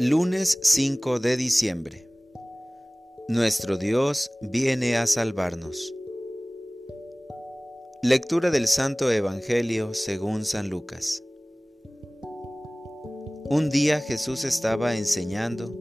Lunes 5 de diciembre. Nuestro Dios viene a salvarnos. Lectura del Santo Evangelio según San Lucas. Un día Jesús estaba enseñando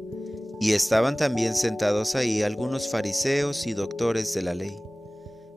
y estaban también sentados ahí algunos fariseos y doctores de la ley,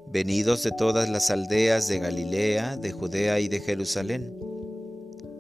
venidos de todas las aldeas de Galilea, de Judea y de Jerusalén.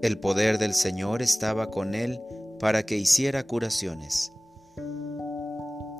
El poder del Señor estaba con él para que hiciera curaciones.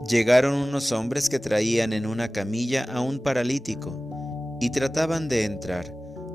Llegaron unos hombres que traían en una camilla a un paralítico y trataban de entrar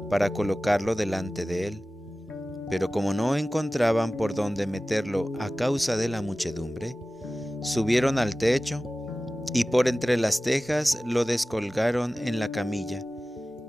para colocarlo delante de él. Pero como no encontraban por dónde meterlo a causa de la muchedumbre, subieron al techo y por entre las tejas lo descolgaron en la camilla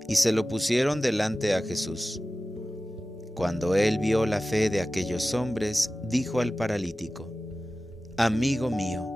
y se lo pusieron delante a Jesús. Cuando él vio la fe de aquellos hombres, dijo al paralítico, Amigo mío,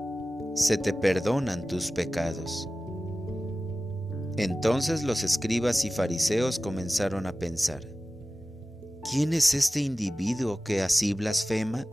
se te perdonan tus pecados. Entonces los escribas y fariseos comenzaron a pensar, ¿quién es este individuo que así blasfema?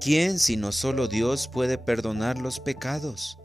¿Quién sino solo Dios puede perdonar los pecados?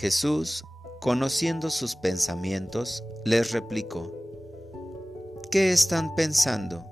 Jesús, conociendo sus pensamientos, les replicó, ¿Qué están pensando?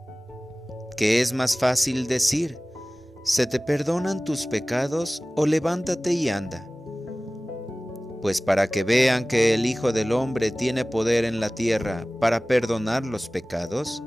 ¿Qué es más fácil decir? ¿Se te perdonan tus pecados o levántate y anda? Pues para que vean que el Hijo del Hombre tiene poder en la tierra para perdonar los pecados,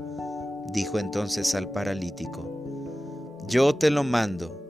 dijo entonces al paralítico, yo te lo mando,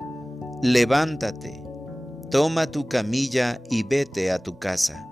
levántate, toma tu camilla y vete a tu casa.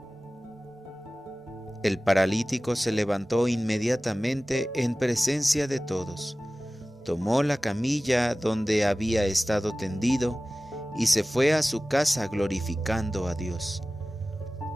El paralítico se levantó inmediatamente en presencia de todos, tomó la camilla donde había estado tendido y se fue a su casa glorificando a Dios.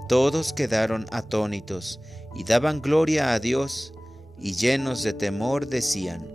Todos quedaron atónitos y daban gloria a Dios y llenos de temor decían,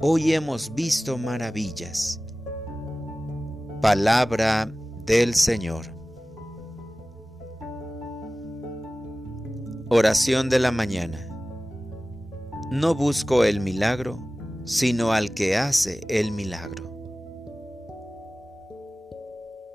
Hoy hemos visto maravillas. Palabra del Señor. Oración de la mañana. No busco el milagro, sino al que hace el milagro.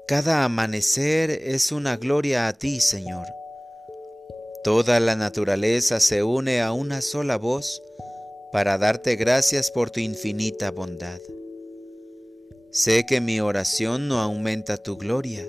Cada amanecer es una gloria a ti, Señor. Toda la naturaleza se une a una sola voz para darte gracias por tu infinita bondad. Sé que mi oración no aumenta tu gloria,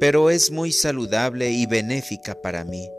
pero es muy saludable y benéfica para mí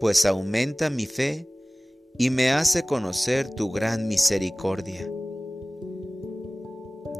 pues aumenta mi fe y me hace conocer tu gran misericordia.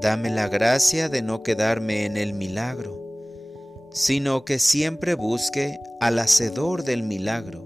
Dame la gracia de no quedarme en el milagro, sino que siempre busque al hacedor del milagro,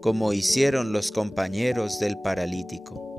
como hicieron los compañeros del paralítico.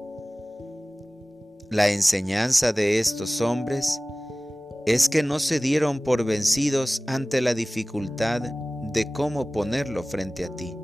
La enseñanza de estos hombres es que no se dieron por vencidos ante la dificultad de cómo ponerlo frente a ti.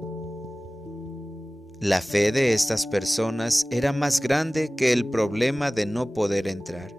La fe de estas personas era más grande que el problema de no poder entrar.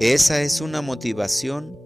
Esa es una motivación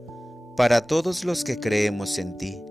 para todos los que creemos en ti.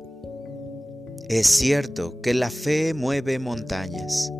Es cierto que la fe mueve montañas,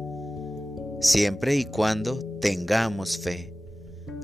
siempre y cuando tengamos fe,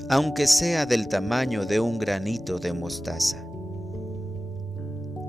aunque sea del tamaño de un granito de mostaza.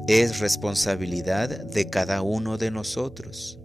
Es responsabilidad de cada uno de nosotros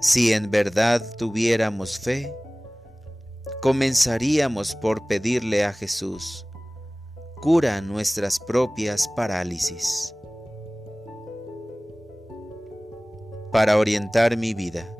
si en verdad tuviéramos fe, comenzaríamos por pedirle a Jesús, cura nuestras propias parálisis. Para orientar mi vida,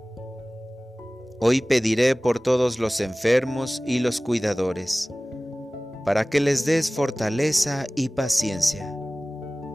hoy pediré por todos los enfermos y los cuidadores, para que les des fortaleza y paciencia.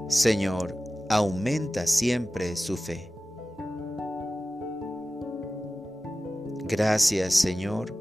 Señor, aumenta siempre su fe. Gracias Señor,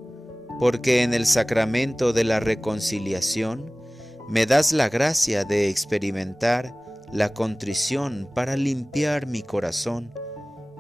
porque en el sacramento de la reconciliación me das la gracia de experimentar la contrición para limpiar mi corazón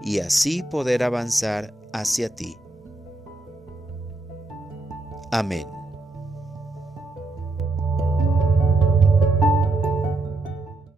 y así poder avanzar hacia ti. Amén.